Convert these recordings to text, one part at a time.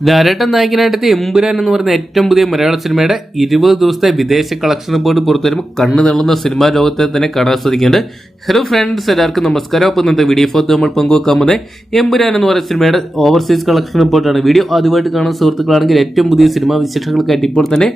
ലാലേട്ടൻ നായകനായിട്ട് എമ്പുരാൻ എന്ന് പറയുന്ന ഏറ്റവും പുതിയ മലയാള സിനിമയുടെ ഇരുപത് ദിവസത്തെ വിദേശ കളക്ഷൻ റിപ്പോർട്ട് പുറത്തു വരുമ്പോൾ കണ്ണു തള്ളുന്ന സിനിമാ ലോകത്തെ തന്നെ കാണാൻ സാധിക്കുന്നുണ്ട്. ഹലോ ഫ്രണ്ട്സ് എല്ലാവർക്കും നമസ്കാരം. അപ്പോൾ ഇന്നത്തെ വീഡിയോ ഫോർത്ത് നമ്മൾ പങ്കുവെക്കാൻ പോകുന്നത് എമ്പുരാൻ എന്ന് പറയുന്ന സിനിമയുടെ ഓവർസീസ് കളക്ഷൻ റിപ്പോർട്ടാണ് വീഡിയോ ആദ്യമായിട്ട് കാണുന്ന സുഹൃത്തുക്കളാണെങ്കിൽ ഏറ്റവും പുതിയ സിനിമാ വിശേഷങ്ങൾക്കായിട്ട് ഇപ്പോൾ തന്നെ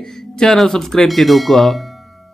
ചാനൽ സബ്സ്ക്രൈബ് ചെയ്ത് നോക്കുക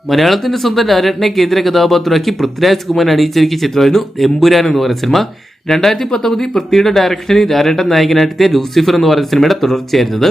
മലയാളത്തിന്റെ സ്വന്തം ലാലേട്ടനെ കേന്ദ്ര കഥാപാത്രമാക്കി പൃഥ്വിരാജ് കുമാർ അണിയിച്ചൊരുക്കിയ ചിത്രമായിരുന്നു എമ്പുരാൻ എന്ന് പറയുന്ന സിനിമ. രണ്ടായിരത്തി പത്തൊമ്പതിൽ പൃഥ്വിയുടെ ഡയറക്ഷനിൽ ലാലേട്ടൻ നായകനായിട്ടെത്തിയ ലൂസിഫർ എന്ന് പറയുന്ന സിനിമയുടെ തുടർച്ചയായിരുന്നത്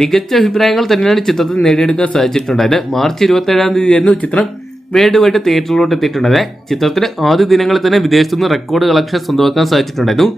മികച്ച അഭിപ്രായങ്ങൾ തന്നെയാണ് ചിത്രത്തിൽ നേടിയെടുക്കാൻ സാധിച്ചിട്ടുണ്ടായത്. മാർച്ച് ഇരുപത്തി ഏഴാം തീയതിയായിരുന്നു ചിത്രം വേൾഡ് വൈഡ് തിയേറ്ററിലോട്ട് എത്തിയിട്ടുണ്ടായത്. ചിത്രത്തിന്റെ ആദ്യ ദിനങ്ങളിൽ തന്നെ വിദേശത്തു നിന്ന് റെക്കോർഡ് കളക്ഷൻ സ്വന്തമാക്കാൻ സാധിച്ചിട്ടുണ്ടായിരുന്നു.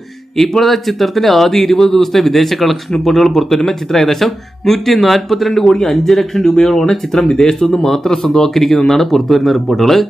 ഇപ്പോൾ ചിത്രത്തിന്റെ ആദ്യ ഇരുപത് ദിവസത്തെ വിദേശ കളക്ഷൻ റിപ്പോർട്ടുകൾ പുറത്തുവരുമ്പോൾ ചിത്രം ഏകദേശം നൂറ്റി നാൽപ്പത്തിരണ്ട് കോടി അഞ്ച് ലക്ഷം രൂപയോളമാണ് ചിത്രം വിദേശത്തു നിന്ന് മാത്രം സ്വന്തമാക്കിയിരിക്കുന്നതെന്നാണ് പുറത്തുവരുന്ന റിപ്പോർട്ടുകൾ.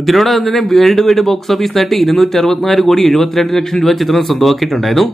ഇതിനോടൊപ്പം തന്നെ വേൾഡ് വൈഡ് ബോക്സ് ഓഫീസ് ഓഫീസിനായിട്ട് ഇരുന്നൂറ്റി അറുപത്തിനാല് കോടി എഴുപത്തിരണ്ട് ലക്ഷം രൂപ ചിത്രം സ്വന്തമാക്കിയിട്ടുണ്ടായിരുന്നു.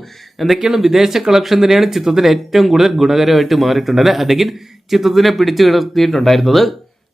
എന്തൊക്കെയാണ് വിദേശ കളക്ഷൻ തന്നെയാണ് ചിത്രത്തിന് ഏറ്റവും കൂടുതൽ ഗുണകരമായിട്ട് മാറിയിട്ടുണ്ടായത് അല്ലെങ്കിൽ ചിത്രത്തിനെ പിടിച്ചു കിടത്തിയിട്ടുണ്ടായിരുന്നത്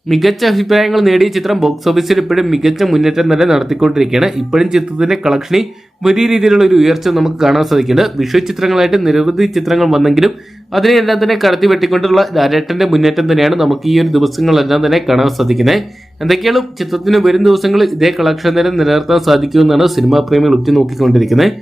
മികച്ച അഭിപ്രായങ്ങൾ നേടിയ ചിത്രം ബോക്സ് ഓഫീസിൽ ഇപ്പോഴും മികച്ച മുന്നേറ്റം തന്നെ നടത്തിക്കൊണ്ടിരിക്കുകയാണ്. ഇപ്പോഴും ചിത്രത്തിന്റെ കളക്ഷനിൽ വലിയ രീതിയിലുള്ള ഒരു ഉയർച്ച നമുക്ക് കാണാൻ സാധിക്കുന്നുണ്ട്. വിഷു ചിത്രങ്ങളായിട്ട് നിരവധി ചിത്രങ്ങൾ വന്നെങ്കിലും അതിനെല്ലാം തന്നെ കടത്തി വെട്ടിക്കൊണ്ടുള്ള ലാലേട്ടന്റെ മുന്നേറ്റം തന്നെയാണ് നമുക്ക് ഈ ഒരു ദിവസങ്ങളെല്ലാം തന്നെ കാണാൻ സാധിക്കുന്നത്. എന്തൊക്കെയാണ് ചിത്രത്തിന് വരും ദിവസങ്ങളിൽ ഇതേ കളക്ഷൻ തന്നെ നിലനിർത്താൻ സാധിക്കുമെന്നാണ് സിനിമാ പ്രേമികൾ ഉറ്റുനോക്കിക്കൊണ്ടിരിക്കുന്നത്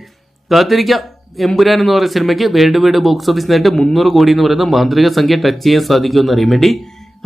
കാത്തിരിക്കാം. എമ്പുരാൻ എന്ന് പറയുന്ന സിനിമയ്ക്ക് വേൾഡ് വൈഡ് ബോക്സ് ഓഫീസിനായിട്ട് മുന്നൂറ് കോടി എന്ന് പറയുന്ന മാന്ത്രിക സംഖ്യ ടച്ച് ചെയ്യാൻ സാധിക്കുമെന്ന് അറിയാൻ വേണ്ടി.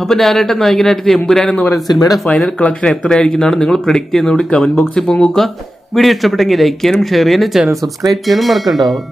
അപ്പോൾ ഞാനായിട്ട് നായകനായിട്ട് എമ്പുരാൻ എന്ന് പറയുന്ന സിനിമയുടെ ഫൈനൽ കളക്ഷൻ എത്രയായിരിക്കും എന്നാണ് നിങ്ങൾ പ്രിഡിക്ട് ചെയ്യുന്നതോട് കമന്റ് ബോക്സിൽ പങ്കുവെക്കുക. വീഡിയോ ഇഷ്ടപ്പെട്ടെങ്കിൽ ലൈക്ക് ചെയ്യാനും ഷെയർ ചെയ്യാനും ചാനൽ സബ്സ്ക്രൈബ് ചെയ്യാനും മറക്കണ്ടാവും